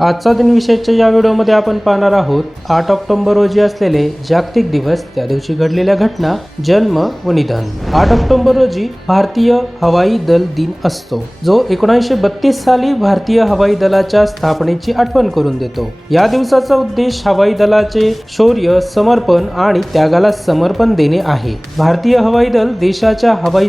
आजचा दिन विषयाच्या या व्हिडिओमध्ये आपण पाहणार आहोत आठ ऑक्टोबर रोजी असलेले जागतिक दिवस त्या दिवशी घडलेल्या घटना जन्म व निधन. आठ ऑक्टोबर रोजी भारतीय हवाई दल दिन असतो जो एकोणीसशे बत्तीस साली भारतीय हवाई दलाच्या स्थापनेची आठवण करून देतो. या दिवसाचा उद्देश हवाई दलाचे शौर्य समर्पण आणि त्यागाला समर्पण देणे आहे. भारतीय हवाई दल देशाच्या हवाई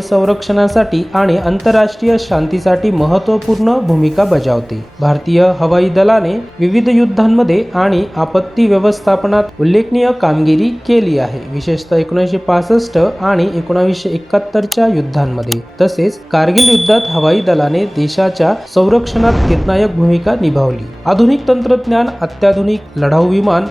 संरक्षणासाठी आणि आंतरराष्ट्रीय शांतीसाठी महत्त्वपूर्ण भूमिका बजावते. भारतीय हवाई दलाने विविध युद्धांमध्ये आणि आपत्ती व्यवस्थापनात उल्लेखनीय कामगिरी केली आहे. विशेषतः एकोणीसशे पासष्ट आणि एकोणावीसशे एकाहत्तरच्या युद्धांमध्ये. तसेच कारगिल युद्धात हवाई दलाने देशाच्या संरक्षणात निर्णायक भूमिका निभावली. आधुनिक तंत्रज्ञान अत्याधुनिक लढाऊ विमान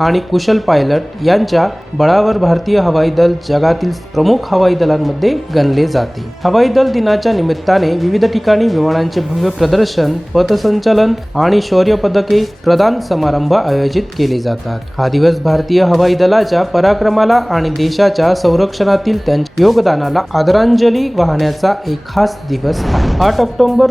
आणि कुशल पायलट यांच्या बळावर भारतीय हवाई दल जगातील प्रमुख हवाई दलांमध्ये गणले जाते. हवाई दल दिनाच्या निमित्ताने विविध ठिकाणी विमानांचे भव्य प्रदर्शन पथसंचलन आणि शौर्य पदक प्रदान समारंभ आयोजित केले जातात. हा दिवस भारतीय हवाई दलाच्या पराक्रमाला आणि देशाच्या संरक्षणातील त्यांच्या योगदानाला आदरांजली वाहण्याचा एक खास दिवस आहे. आठ ऑक्टोबर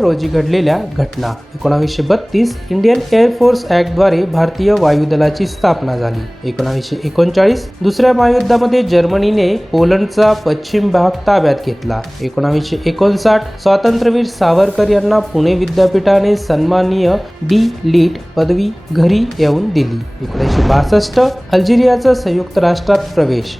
रोजी घडलेल्या घटना. एकोणावीसशे बत्तीस इंडियन एअरफोर्स ऍक्टद्वारे भारतीय वायुदलाची स्थापना झाली. एकोणावीसशे एकोणचाळीस दुसऱ्या महायुद्धामध्ये जर्मनीने पोलंडचा पश्चिम भाग ताब्यात घेतला. एकोणावीसशे एकोणसाठ स्वातंत्र्यवीर सावरकर यांना पुणे विद्यापीठाने सन्माननीय डी लीट पदवी घरी येऊन दिली. एकोणीसशे बासष्ट अल्जेरियाचा संयुक्त राष्ट्रात प्रवेश.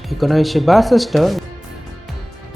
एकोणीसशे बासष्ट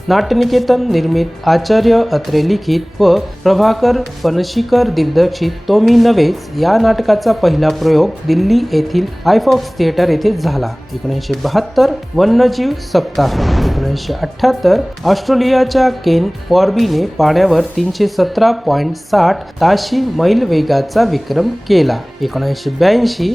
नाट्यनिकेतन निर्मित आचार्य अत्रे लिखित व प्रभाकर पणशीकर दिग्दर्शित तो मी नव्हेच या नाटकाचा पहिला प्रयोग दिल्ली येथील आयफॉक्स थिएटर येथे झाला. एकोणीसशे बहात्तर वन्यजीव सप्ताह. एकोणीसशे अठ्ठ्याहत्तर ऑस्ट्रेलियाच्या केन पॉर्बीने पाण्यावर तीनशे सतरा पॉईंट साठ ताशी मैल वेगाचा विक्रम केला. एकोणीसशे ब्याऐंशी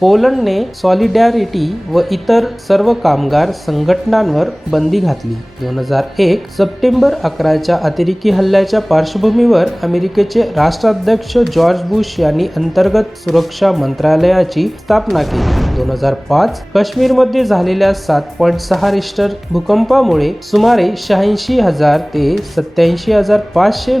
पोलंडने सॉलिडॅरिटी व इतर सर्व कामगार संघटनांवर बंदी घातली. दोन हजार एक सप्टेंबर अकराच्या अतिरेकी हल्ल्याच्या पार्श्वभूमीवर अमेरिकेचे राष्ट्राध्यक्ष जॉर्ज बुश यांनी अंतर्गत सुरक्षा मंत्रालयाची स्थापना केली. दोन हजार पाच काश्मीरमध्ये झालेल्या सात पॉईंट सहा रिस्टर भूकंपामुळे सुमारे शहाऐंशी हजार ते सत्याऐंशी हजार पाचशे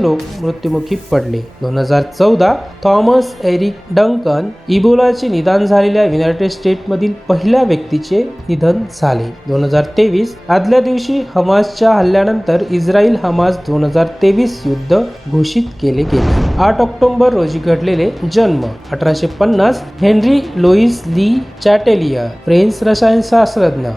लोक मृत्युमुखी पडले. दोन हजार चौदा थॉमस एरिक डंकन इबोलाचे निदान झालेल्या युनायटेड स्टेटमधील पहिल्या व्यक्तीचे निधन झाले. दोन हजार तेवीस आदल्या दिवशी हमासच्या हल्ल्यानंतर इस्रायल हमास दोन हजार तेवीस युद्ध घोषित केले गेले. आठ ऑक्टोबर रोजी घडलेले जन्म. अठराशे पन्नास हेनरी लोईस ली चॅटेलिया फ्रेंच रसायनशास्त्रज्ञ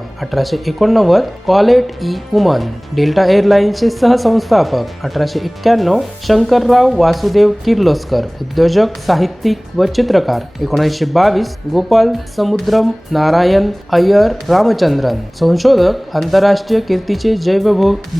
अठराशे एकोणनव्वद कॉलेट ई उमन डेल्टा एअरलाइन्सचे सहसंस्थापक. अठराशे एक्क्याण्णव शंकरराव वासुदेव किर्लोस्कर उद्योजक साहित्यिक व चित्रकार. एकोणीसशे बावीस गोपाल समुद्रम नारायण अय्यर रामचंद्रन. संशोधक आंतरराष्ट्रीय कीर्तीचे जैव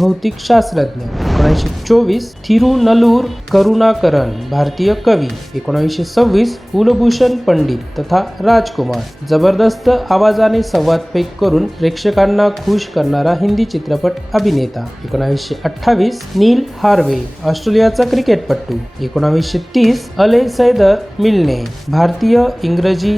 भौतिकशास्त्रज्ञ एकोणीसशे चोवीस थिरुनलूर करुणाकरन भारतीय कवी. एकोणीसशे सव्वीस कुलभूषण पंडित तथा राजकुमार. जबरदस्त आवाजाने संवादपेक करून प्रेक्षकांना खुश करणारा हिंदी चित्रपट अभिनेता. एकोणावीसशे अठ्ठावीस नील हार्वे ऑस्ट्रेलियाचा क्रिकेटपटू. एकोणावीसशे तीस अले सैदर मिलने भारतीय इंग्रजी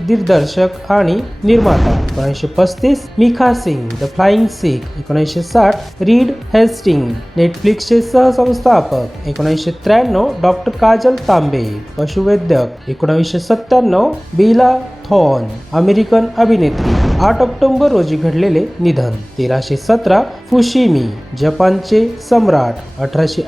दिग्दर्शक आणि निर्माता. एकोणीसशे पस्तीस मिखा सिंग द फ्लाइंग सिख. एकोणीसशे साठ रीड हेस्टिंग नेटफ्लिक्सचे सहसंस्थापक एकोणीसशे त्र्याण्णव डॉक्टर काजल तांबे पशुवैद्यक एकोणीसशे सत्त्याण्णव बिला थॉन अमेरिकन अभिनेत्री. आठ ऑक्टोबर रोजी घडलेले निधन. तेराशे सतरा फुशिमी जपानचे सम्राट. अठराशे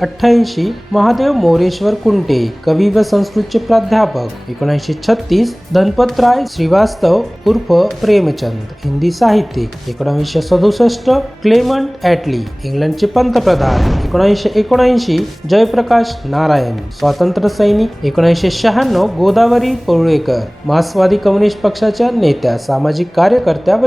अठ्ठ्याऐंशी महादेव मोरेश्वर कुंटे कवी व संस्कृतचे प्राध्यापक. एकोणीसशे छत्तीस धनपतराय श्रीवास्तव उर्फ प्रेमचंद. हिंदी साहित्यिक. एकोणीसशे सदुसष्ट क्लेमंट ॲटली इंग्लंडचे पंतप्रधान. एकोणीसशे एकोणऐंशी जयप्रकाश नारायण. स्वातंत्र्य सैनिक एकोणीसशे शहाण्णव गोदावरी परुळेकर. मार्क्सवादी कम्युनिस्ट पक्षाच्या नेत्या सामाजिक कार्यकर्त्या व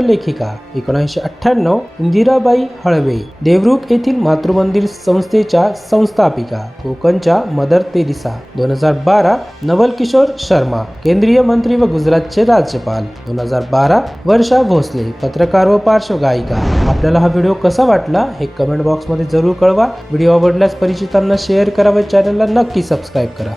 लेखिका. एकोणीसशे अठ्ठ्याण्णव इंदिराबाई हळवे. देवरुख येथील मातृमंदिर संस्थेच्या संस्थापिका. कोकणच्या मदर तेरिसा. दोन हजार बारा नवल किशोर शर्मा. केंद्रीय मंत्री व गुजरातचे राज्यपाल. दोन हजार बारा वर्षा भोसले पत्रकार व पार्श्वगायिका. आपल्याला हा व्हिडिओ कसा वाटला हे कमेंट बॉक्समध्ये जरूर कळवा. व्हिडिओ आवडल्यास परिचितांना शेअर करा व चॅनलला नक्की सबस्क्राईब करा.